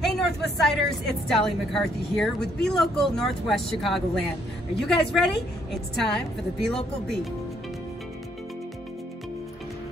Hey Northwest Siders, it's Dolly McCarthy here with Be Local Northwest Chicagoland. Are you guys ready? It's time for the Be Local Beat.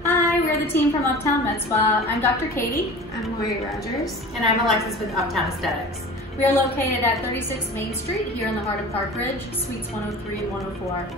Hi, we're the team from Uptown Med Spa. I'm Dr. Katie. I'm Lori Rogers. And I'm Alexis with Uptown Aesthetics. We are located at 36 Main Street here in the heart of Park Ridge, Suites 103 and 104.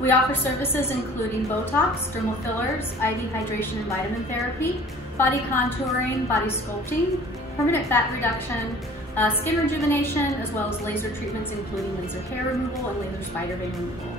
We offer services including Botox, dermal fillers, IV hydration and vitamin therapy, body contouring, body sculpting, permanent fat reduction, uh, skin rejuvenation, as well as laser treatments including laser hair removal and laser spider vein removal.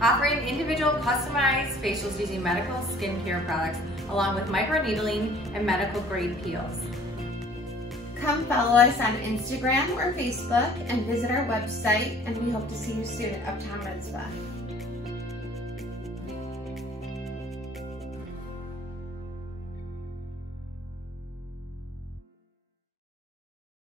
Offering individual customized facials using medical skincare products along with microneedling and medical grade peels. Come follow us on Instagram or Facebook and visit our website and we hope to see you soon at Uptown Med Spa.